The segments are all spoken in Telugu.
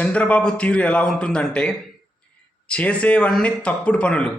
చంద్రబాబు తీరు ఎలా ఉంటుందంటే చేసేవన్నీ తప్పుడు పనులు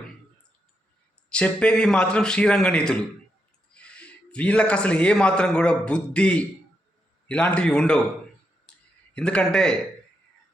చెప్పేవి మాత్రం శ్రీరంగ నీతులు వీళ్ళకి అసలు ఏ మాత్రం కూడా బుద్ధి ఇలాంటివి ఉండవు. ఎందుకంటే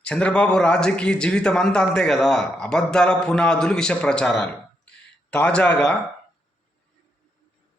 చంద్రబాబు రాజకీయ జీవితం అంతా అంతే కదా అబద్ధాల పునాదులు విష ప్రచారాలు. తాజాగా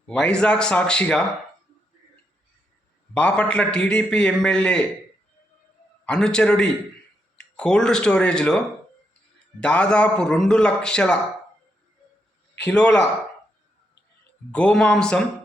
వైజాగ్ సాక్షిగా బాపట్ల టీడీపీ ఎమ్మెల్యే అనుచరుడి కోల్డ్ స్టోరేజ్లో దాదాపు రెండు లక్షల కిలోల గోమాంసం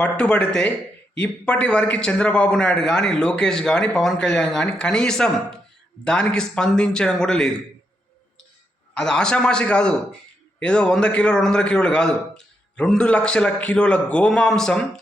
పట్టుబడితే ఇప్పటి వరకు చంద్రబాబు నాయుడు కానీ లోకేష్ కానీ పవన్ కళ్యాణ్ కానీ కనీసం దానికి స్పందించడం కూడా లేదు. అది ఆషామాషి కాదు. ఏదో వంద కిలో రెండు వందల కిలోలు కాదు. రెండు లక్షల కిలోల గోమాంసం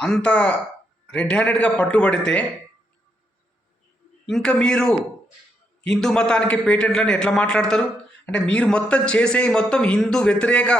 అంత రెడ్ హ్యాండెడ్గా పట్టుబడితే ఇంకా మీరు హిందూ మతానికి పేటెంట్లని ఎట్లా మాట్లాడతారు? అంటే మీరు మొత్తం చేసే మొత్తం హిందూ వ్యతిరేక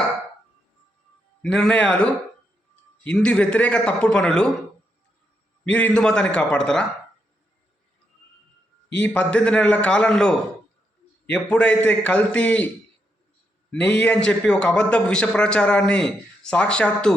నిర్ణయాలు హిందూ వ్యతిరేక తప్పుడు పనులు మీరు హిందూ మతాన్ని కాపాడతారా? ఈ పద్దెనిమిది నెలల కాలంలో ఎప్పుడైతే కల్తీ నెయ్యి అని చెప్పి ఒక అబద్ధ విష ప్రచారాన్ని సాక్షాత్తు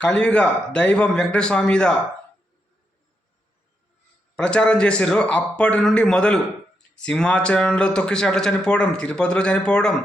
కలివిగా దైవం వెంకటస్వామి స్వామి మీద ప్రచారం చేసిర్రో. అప్పటి నుండి మొదలు సింహాచలంలో తొక్కిసాట చనిపోవడం తిరుపతిలో చనిపోవడం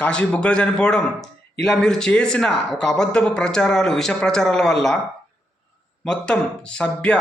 కాశీ బుగ్గలు చనిపోవడం ఇలా మీరు చేసిన ఒక అబద్ధపు ప్రచారాలు విష ప్రచారాల వల్ల మొత్తం సభ్య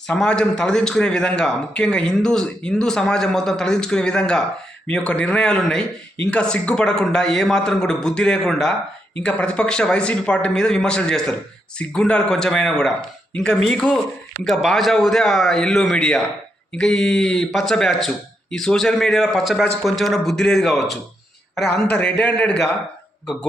సమాజం తలదించుకునే విధంగా ముఖ్యంగా హిందూ హిందూ సమాజం మొత్తం తలదించుకునే విధంగా మీ యొక్క నిర్ణయాలు ఉన్నాయి ఇంకా సిగ్గుపడకుండా ఏమాత్రం కూడా బుద్ధి లేకుండా ఇంకా ప్రతిపక్ష వైసీపీ పార్టీ మీద విమర్శలు చేస్తారు. సిగ్గుండాలి కొంచెమైనా కూడా. ఇంకా మీకు ఇంకా బాజా ఉదే ఆ ఎల్లో మీడియా ఇంకా ఈ పచ్చ బ్యాచ్ ఈ సోషల్ మీడియాలో పచ్చ బ్యాచ్ కొంచెం బుద్ధి లేదు కావచ్చు. అరే అంత రెడ్ హ్యాండెడ్గా ఒక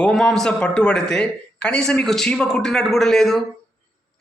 గోమాంసం పట్టుబడితే కనీసం మీకు చీమ కుట్టినట్టు కూడా లేదు.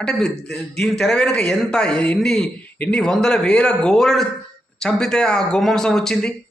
అంటే దీని తెర వెనుక ఎంత ఎన్ని ఎన్ని వందల వేల గోలను చంపితే ఆ గోమాంసం వచ్చింది?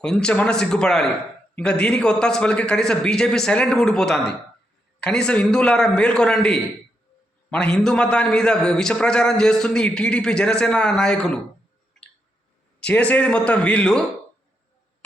కొంచెమన్నా సిగ్గుపడాలి. ఇంకా దీనికి ఒత్తాసు పలికి కనీసం బీజేపీ సైలెంట్ ఉండిపోతుంది. కనీసం హిందువులారా మేల్కొనండి. మన హిందూ మతాన్ని మీద విష ప్రచారం చేస్తుంది ఈ టీడీపీ జనసేన నాయకులు. చేసేది మొత్తం వీళ్ళు.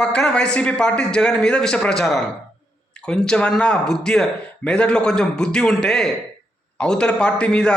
పక్కన వైసీపీ పార్టీ జగన్ మీద విష ప్రచారాలు కొంచెమన్నా బుద్ధి మెదడులో కొంచెం బుద్ధి ఉంటే అవతల పార్టీ మీద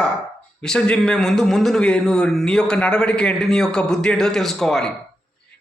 విషం జిమ్మే ముందు ముందు నువ్వు నువ్వు నీ యొక్క నడవడిక ఏంటి నీ యొక్క బుద్ధి ఏంటో తెలుసుకోవాలి.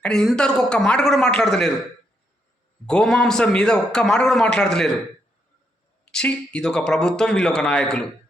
కానీ ఇంతవరకు ఒక్క మాట కూడా మాట్లాడతలేరు. గోమాంసం మీద ఒక్క మాట కూడా మాట్లాడతలేరు. ఛీ ఇది ఒక ప్రభుత్వం వీళ్ళొక నాయకులు.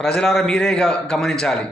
ప్రజలారా మీరే గ- గమనించాలి.